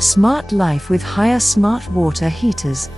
Smart life with Haier Smart Water Heaters.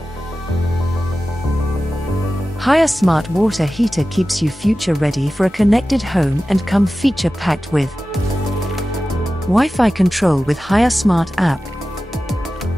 Haier Smart Water Heater keeps you future ready for a connected home and come feature packed with Wi Fi control with Haier Smart app.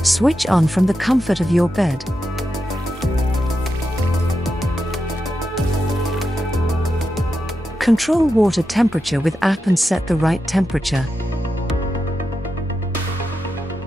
Switch on from the comfort of your bed. Control water temperature with app and set the right temperature.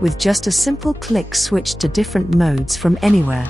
With just a simple click, switch to different modes from anywhere.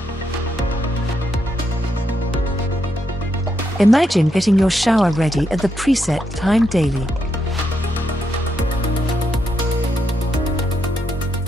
Imagine getting your shower ready at the preset time daily.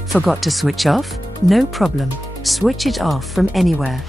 Forgot to switch off? No problem. Switch it off from anywhere.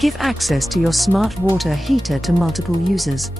Give access to your smart water heater to multiple users.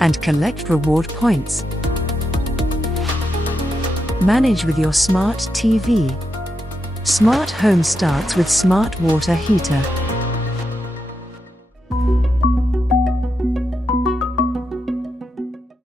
And collect reward points. Manage with your smart TV. Smart home starts with smart water heater.